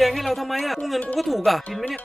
แดงให้เราทำไมอะกู้เงินกูก็ถูกอะบินไหมเนี่ย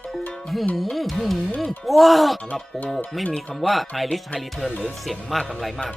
หืมหืมว้าวสำหรับกูไม่มีคำว่า high risk high return หรือเสี่ยงมากกำไรมาก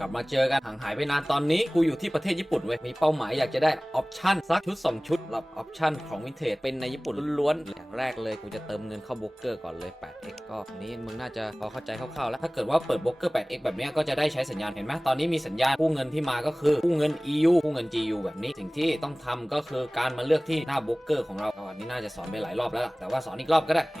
กลับมาเจอกันห่างหายไปนานตอนนี้กูอยู่ที่ประเทศญี่ปุ่นเว้ยมีเป้าหมายอยากจะได้ออปชั่นสักชุด 2 ชุดรับออปชั่นของวินเทจเป็นในญี่ปุ่นล้วนๆอย่างแรกเลยกูจะเติมเงินเข้าโบรกเกอร์ก่อนเลย 8x ก็อันนี้มึงน่าจะพอเข้าใจคร่าวๆแล้วถ้าเกิดว่าเปิดโบรกเกอร์ 8x แบบนี้ก็จะได้ใช้สัญญาณเห็นไหมตอนนี้มีสัญญาณกู้เงินที่มาก็คือกู้เงิน EU กู้เงิน GU แบบนี้สิ่งที่ต้องทำก็คือการมาเลือกที่หน้าโบรกเกอร์ของเราอันนี้น่าจะสอนไปหลายรอบแล้วแต่ว่าสอนอีกรอบก็ได้เ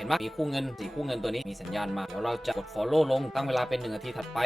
ห็นไหมมีคู่เงินสีคู่เงินตัวนี้มีสัญญาณมาเดี๋ยวเราจะกด follow ลงตั้งเวลาเป็น1นาทีถัดไป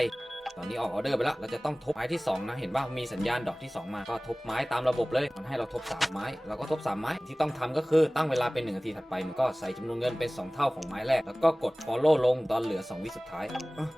ตอนนี้ออกออเดอร์ไปแล้ว เราจะต้องทบไม้ที่ 2 นะ เห็นว่ามีสัญญาณดอกที่ 2 มา ก็ทบไม้ตามระบบเลย มันให้เราทบ 3 ไม้ เราก็ทบ 3 ไม้ ที่ต้องทำก็คือตั้งเวลาเป็น 1 นาทีถัดไป มันก็ใส่จำนวนเงินเป็น 2 เท่าของไม้แรก แล้วก็กด follow ลงตอนเหลือ 2 วิสุดท้าย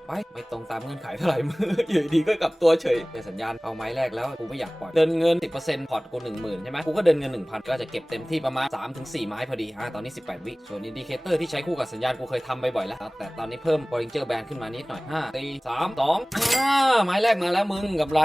ไป ไม่ตรงตามเงื่อนไขเท่าไหร่มือยู่ดีก็กลับตัวเฉย เป็นสัญญาณเอาไม้แรกแล้วกูไม่อยากปล่อย เดินเงิน 10%พอร์ตกู10,000ใช่ไหมกูก็เดินเงิน 1,000 ก็จะเก็บเต็มที่ประมาณ3-4ไม้พอดีอะตอนนี้ 18 วิ ส่วนอินดิเคเตอร์ที่ใช้คู่กับสัญญาณกูเคยทำบ่อยๆแล้ว แต่ตอนนี้เพิ่ม Bollinger Band ขึ้นมานิดหน่อย5 4 3 2อ่าไม้แรกมาแล้วมึงกับไร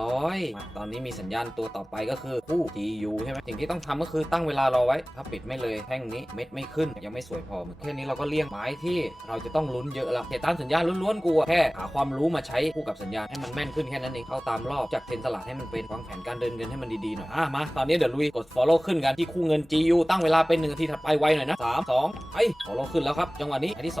ร้อยมาตอนนี้มีสัญญาณตัวต่อไปก็คือคู่ GU ใช่ไหมสิ่งที่ต้องทำก็คือตั้งเวลารอไว้ ถ้าปิดไม่เลยแท่งนี้เม็ดไม่ขึ้นยังไม่สวยพอแค่นี้เราก็เลี่ยงไม้ที่เราจะต้องลุ้นเยอะแล้วเหตุตามสัญญาณล้วนๆกูอะแค่หาความรู้มาใช้คู่กับสัญญาณให้มันแม่นขึ้นแค่นั้นเองเข้าตามรอบจากเทรนตลาดให้มันเป็นวางแผนการเดินเงินให้มันดีๆหน่อยอะมาตอนนี้เดี๋ยวลุยกด follow ขึ้นกันที่คู่เงิน GU ตั้งเวลาเป็น1นาทีถัดไปไวหน่อยนะสามสองไป follow ขึ้นแล้วครับจังหวะนี้ไอ้ที่ส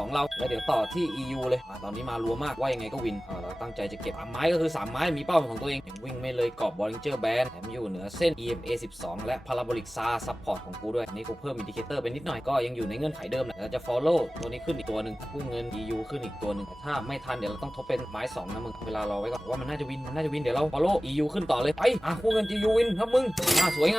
องเราแล้วเดี๋ยวต่อที่ EU เลยมาตอนนี้มารัวมากว่ายังไงก็วินอ่าเราตั้งใจจะเก็บสามไม้ก็คือสามไม้มีเป้าของตัวเองอยังวิ่งไม่เลยกรอบ Bollinger Band แถมอยู่เหนือเส้น EMA 12 และ Parabolic SAR support ของกูด้วยนนี้กูเพิ่มอินดิเคเตอร์ไปนิดหน่อยก็ยังอยู่ในเงื่อนไขเดิมแหละเราจะ follow ตัวนี้ขึ้นอีกตัวหนึ่งกู้เงิน EU ขึ้นอีกตัวหนึ่งถ้าไม่ทันเดี๋ยวเราต้องทบเป็นไม้สองนะมึงเวลารอไว้ก่อนว่ามันน่าจะวินมันน่าจะวินเดี๋ยวเรา follow EU ขึ้นต่อเลยไปอะกู้เงิน GU วินครับมึงอะสวยง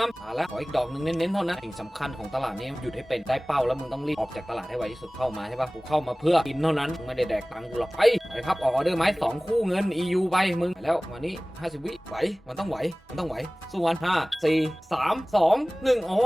ามอะแล้วขออีกดอกหนึ่งเน้นๆเท่านั้นสิ่งสำคัญของตลาดนี้หยุดให้เป็นได้เป้าแล้วมึงต้องรีบออกจากตลาดให้ไวที่สุดเข้ามาใช่ปะกูเข้ามาเพื่อกินเท่านั้นมึงไม่ได้แดกตังค์กูหรอกไปไปครับออกออเดอร์ไม้สองคู่เงิน EU ไปมึงแล้ววันนี้ 50 วิไหวมันต้องไหวมันต้องไหว สู้วันห้าสี่สามสองหนึ่งอ๋อ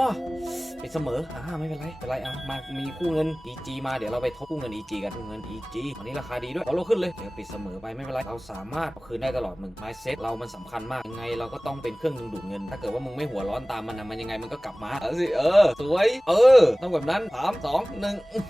ปิดเสมออ่าไม่เป็นไรไม่เป็นไรอะมามีคู่เงิน EG มาเดี๋ยวเราไปทบคู่เงิน EG กันคู่เงิน EG วันนี้ราคาดีด้วยฟอลโลขึ้นเลยเดี๋ยวปิดเสมอไปไม่เป็นไรเราสามารถเอาคืนได้ตลอดมึงไมเซ็ตเรามันสำคัญมากยังไงเราก็ต้องเป็นเครื่องดึงดูดเงิน ถ้าเกิดว่ามึงไม่หัวร้อนตามมันนะมันยังไงมันก็กลับมาเอาสิเออสวยเออต้องแบบนั้นสามสองหนึ่งอื้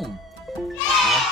อ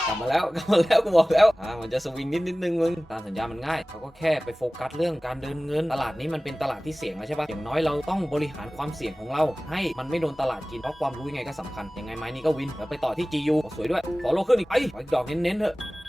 กลับมาแล้วกลับมาแล้วกูบอกแล้วอ่ามันจะสวิงนิดนิดนึงมึงตามสัญญามันง่ายเขาก็แค่ไปโฟกัสเรื่องการเดินเงิน ตลาดนี้มันเป็นตลาดที่เสี่ยงนะใช่ปะอย่างน้อยเราต้องบริหารความเสี่ยงของเรา ให้มันไม่โดนตลาดกินเพราะความรู้ยังไงก็สำคัญยังไงไม้นี้ก็วินแล้วไปต่อที่ GU สวยด้วยฟอลโล่ขึ้นอีกไปออีกดอกเน้นๆเถอะอะ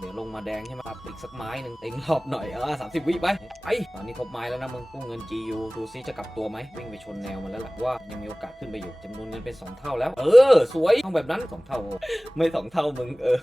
เดี๋ยวลงมาแดงใช่ไหมครับอีกสักไม้หนึ่งเต็งรอบหน่อยเออสามสิบวิไปไปตอนนี้ครบไม้แล้วนะมึงกู้เงิน GU ดูซิจะกลับตัวไหมวิ่งไปชนแนวมันแล้วแหละว่ายังมีโอกาสขึ้นไปอยู่จำนวนเงินเป็น2เท่าแล้ว เออ สวยต้องแบบนั้น2เท่าไม่2เท่ามึงเออ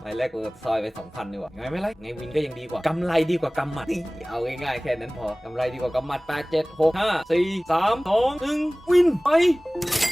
ไม้แรกเออซอยไป2,000ดีกว่าไงไม่ไรไงวินก็ยังดีกว่ากำไรดีกว่ากำหมัดนี่เอาง่ายๆแค่นั้นพอกำไรดีกว่ากำหมัด8 7 6 5 4 3 2 1วินไปอื้องหือ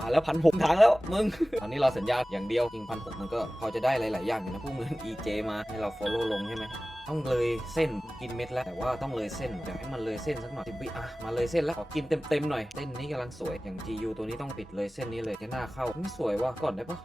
มาแล้วพันหกทางแล้วมึง ตอนนี้เราสัญญาอย่างเดียวจริงพันหกมันก็พอจะได้หลาย ๆ อย่างอยู่นะพวกเหมือน EJ มาให้เรา follow ลงใช่ไหม ต้องเลยเส้นกินเม็ดแล้วแต่ว่าต้องเลยเส้นอยากให้มันเลยเส้นสักหน่อยสิบวิอะมาเลยเส้นแล้วขอกินเต็มๆหน่อยเส้นนี้กำลังสวยอย่าง GU ตัวนี้ต้องปิดเลยเส้นนี้เลยจะหน้าเข้าไม่สวยว่ะก่อนได้ปะ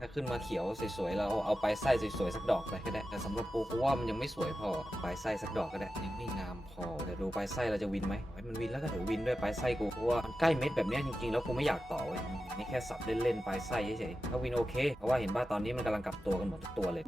ถ้าขึ้นมาเขียวสวยๆเราเอาปไส้สวยๆสักดอกไปก็ได้แต่สำหรับปูกูว่ามันยังไม่สวยพอปไส้สักดอกก็ได้ยังไม่งามพอเดี๋ยวดูปไส้เราจะวินไหมมันวินแล้วก็เดี๋ยววินด้วยปไส้กูเพราะว่ามันใกล้เม็ดแบบนี้จริงๆแล้วกูไม่อยากต่อเว้ยนี่แค่สับเล่นๆปไส้เฉยๆถ้าวินโอเคเพราะว่าเห็นว่าตอนนี้มันกำลังกลับตัวกันหมดทุกตัวเลย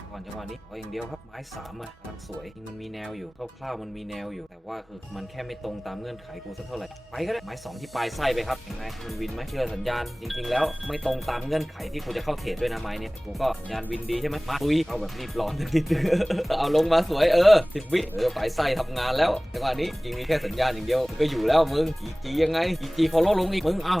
ก่อนจังหวะนี้เอาอย่างเดียวครับไม้สามอะกำลังสวยจริงมันมีแนวอยู่คร่าวๆมันมีแนวอยู่ แต่ว่าคือมันแค่ไม่ตรงตามเงื่อนไขกูสักเท่าไหร่ไปก็ได้ไม้สองที่ปลายไส้ไปครับยังไงมันวินไหมเชื่อสัญญาณ จริง ๆ แล้วไม่ตรงตามเงื่อนไขที่กูจะเข้าเทรดด้วยนะไม้เนี่ยกูก็สัญญาณวินดีใช่ไหมมาตุยเอาแบบรีบร้อนนิดๆเอาลงมาสวยเออสิบวิเออปลายไส้ทำงานแล้วจังหวะนี้จริงมีแค่สัญญาณอย่างเดียวก็อยู่แล้วมึงอีจียังไงอีจีฟอลโล่ลงอีกมึงอ้าว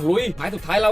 ลุยไม้สุดท้ายเรา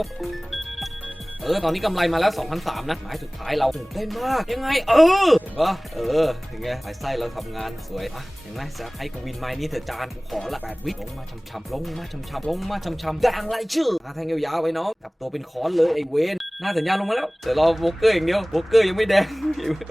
เออ ตอนนี้กำไรมาแล้ว2,003นะ หมายสุดท้ายเราตื่นเต้นมาก ยังไง เออ เห็นปะเออยังไงสายไส้เราทำงานสวย อะ เห็นไหมจะให้กูวินไม้นี้เถอะจาน กูขอละแปดวิลงมาช่ำๆลงมาช่ำๆลงมาช่ำๆด่างไรชื่ออาแทงยาวๆไปน้องกลับตัวเป็นคอนเลยไอ้เวนหน้าสัญญาลงมาแล้วเดี๋ยวรอโบกเกอร์อย่างเดียวโบกเกอร์ยังไม่แดง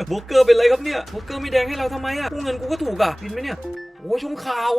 โบกเกอร์เป็นไรครับเนี่ยโบกเกอร์ไม่แดงให้เราทำไมอะกูเงินกูก็ถูกอะวินไหมเนี่ยโอ้ยชมข่าว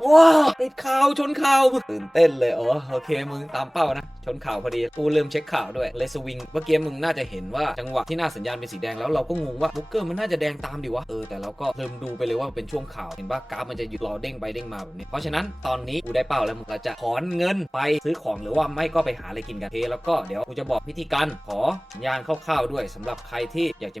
ว้าวติดข่าวชนข่าวตื่นเต้นเลยอ๋อโอเคมึงตามเป้านะ ชนข่าวพอดีกูเริ่มเช็คข่าวด้วยเลสวิงเมื่อกี้มึงน่าจะเห็นว่าจังหวะที่หน้าสัญญาณเป็นสีแดงแล้วเราก็งงว่าบุ๊กเกอร์มันน่าจะแดงตามดิวะเออแต่เราก็เริ่มดูไปเลยว่ามันเป็นช่วงข่าวเห็นว่ากราฟมันจะหยุดรอเด้งไปเด้งมาแบบนี้เพราะฉะนั้นตอนนี้กูได้เป้าแล้วมึงเราจะถอนเงินไปซื้อของหรือว่าไม่ก็ไปหาอะไรกินกันเคแล้วก็เดี๋ยวกูจะบอกวิธีการขอสัญญาณคร่าวๆด้วยสำหรับใครที่อยากจะ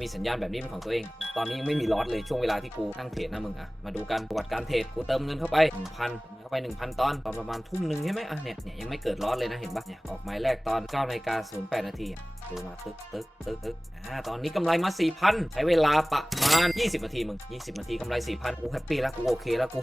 มีสัญญาณแบบนี้เป็นของตัวเอง ตอนนี้ยังไม่มีลอตเลยช่วงเวลาที่กูนั่งเทรดนะมึงอะมาดูกันประวัติการเทรดกูเติมเงินเข้าไป1,000เติมเงินเข้าไป 1,000 ตอนตอนประมาณทุ่มหนึ่งใช่ไหมอะเนี่ยเนี่ยยังไม่เกิดร้อนเลยนะเห็นปะเนี่ยออกหมายแรกตอน9นาฬิกา08นาทีูมาตึกตึกตึกตึกอ่าตอนนี้กำไรมา 4,000 ใช้เวลาประมาณ 20 นาทีมึง 20 นาทีกำไร 4,000 กูแฮปปี้แล้ว กูโอเคแล้ว กู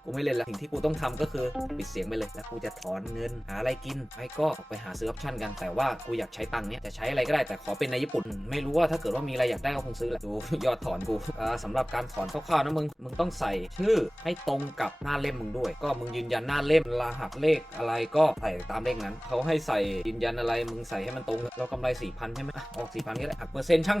กูไม่เล่นล้วสิ่งที่กูต้องทำก็คือปิดเสียงไปเลย แล้วกูจะถอนเงินหาอะไรกิน ไม่ก็ออกไปหาซื้อออปชั่นกัน แต่ว่ากูอยากใช้ตังค์เนี้ยจะใช้อะไรก็ได้แต่ขอเป็นในญี่ปุ่น ไม่รู้ว่าถ้าเกิดว่ามีอะไรอยากได้ก็คงซื้อแหละ ดูยอดถอนกูอ่าสำหรับการถอนคร่าวๆนะมึง มึงต้องใส่ชื่อให้ตรงกับหน้าเล่มมึงด้วย ก็มึงยืนยันหน้าเล่มรหัสเลขอะไรก็ใส่ตามเลขนั้น เขาให้ใส่ยืนยันอะไรมึงใส่ให้มันตรงเรากำไร4,000ใช่ไหมออก4,000ก็ได้หักเปอร์เซ็นต์ช่าง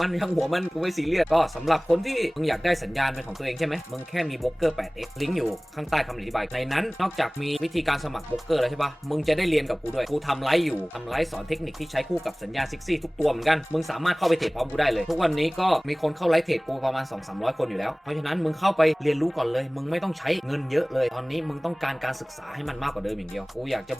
มันช่างหัวมันกูไม่ซีเรียสก็สำหรับคนที่มึงอยากได้สัญญาณเป็นของตัวเองใช่ไหมมึงแค่มีบล็อกเกอร์ 8x ลิงก์อยู่ข้างใต้คำอธิบายในนั้น นอกจากมีวิธีการสมัครบล็อกเกอร์แล้วใช่ปะมึงจะได้เรียนกับกูด้วยกูทำไลฟ์อยู่ทำไลฟ์สอนเทคนิคที่ใช้คู่กับสัญญาณซิกซี่ทุกตัวเหมือนกันมึงสามารถเข้าไปเทรดพร้อมกูได้เลย ทุกวันนี้ก็มีคนเข้าไลฟ์เทรดกูประมาณ 2 3 0 0 คนอยู่แล้ว เพราะฉะนั้นมึงเข้าไปเรียนรู้ก่อนเลย มึงไม่ต้องใช้เงินเยอะเลย ตอนนี้มึงต้องการการศึกษาให้มันมากกว่าเดิมอย่างเดียวกูอยากจะ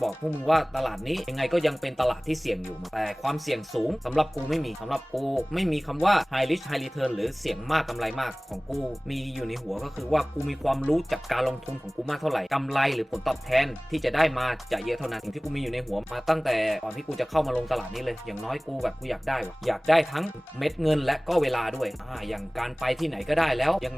บอกพวกมึงว่าตลาดนี้ยังไงก็ยังเป็นตลาดที่เสี่ยงอยู่แต่ความเสี่ยงสูงสำหรับกูไม่มีสำหรับกูไม่มีคำว่า high risk high return หรือเสี่ยงมากกำไรมากของกูมีอยู่ในหัวก็คือว่ากูมีความรู้จากการลงทุนของกูมากเท่าไหร่กำไรหรือผลตอบแทนที่จะได้มาจะเยอะเท่านั้นสิ่งที่กูมีอยู่ในหัวมาตั้งแต่ก่อนที่กูจะเข้ามาลงตลาดนี้เลย อย่างน้อยกูแบบกูอยากได้วะอยากได้ทั้งเม็ดเงินและก็เวลาด้วยอ่าอย่างการไปที่ไหนก็ได้แล้ว ยัง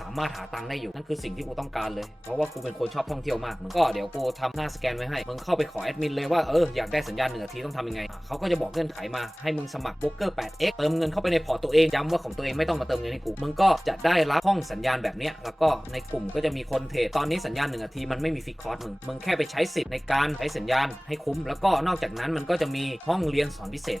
สามารถหาตังค์ได้อยู่นั่นคือสิ่งที่กูต้องการเลยเพราะว่ากูเป็นคนชอบท่องเที่ยวมากมึงก็เดี๋ยวกูทำหน้าสแกนไว้ให้มึงเข้าไปขอแอดมินเลยว่าเอออยากได้สัญญาณหนึ่งนาทีต้องทำยังไงเขาก็จะบอกเงื่อนไขมาให้มึงสมัคร b บ o เกอร์ 8x เติมเงินเข้าไปในพอร์ตตัวเองย้ำว่าของตัวเองไม่ต้องมาเติมเงินให้กูมึงก็จะได้รับห้องสัญญาณแบบเนี้ยแล้วก็ในกลุ่มก็จะมีคนเทรดตอนนี้สัญญาณหนึ่งนาทีมันไม่มีฟิกคอร์สมึงมึงแค่ไปใช้สิทธิ์ในการใช้สัญญาณให้คุ้ม แล้วก็นอกจากนั้นมันก็จะมีห้องเรียนสอนพิเศษ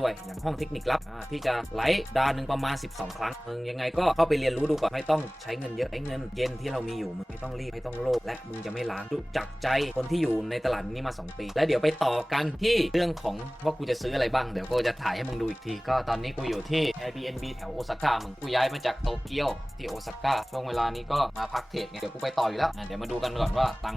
ด้วยอย่างห้องเทคนิคลับที่จะไลฟ์ดาหนึ่งประมาณ 12 ครั้งมึงยังไงก็เข้าไปเรียนรู้ดูก่อนไม่ต้องใช้เงินเยอะใช้เงินเย็นที่เรามีอยู่มึงไม่ต้องรีบไม่ต้องโลภและมึงจะไม่ล้างรู้จักใจคนที่อยู่ในตลาดนี้มา 2 ปี แล้วเดี๋ยวไปต่อกันที่เรื่องของว่ากูจะซื้ออะไรบ้างเดี๋ยวกูจะถ่ายให้มึงดูอีกที ก็ตอนนี้กูอยู่ที่ Airbnb แถวโอซาก้ามึงกูย้ายมาจากโตเกียวที่โอซาก้าช่วงเวลานี้ก็มาพักเทรดไงเดี๋ยวกูไปต่ออยู่แล้วอะเดี๋ยวมาดูกันก่อนว่าตัง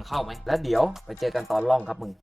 ค์เข้าไหมแล้วเดี๋ยวไปเจอกันตอนล่องครับมึง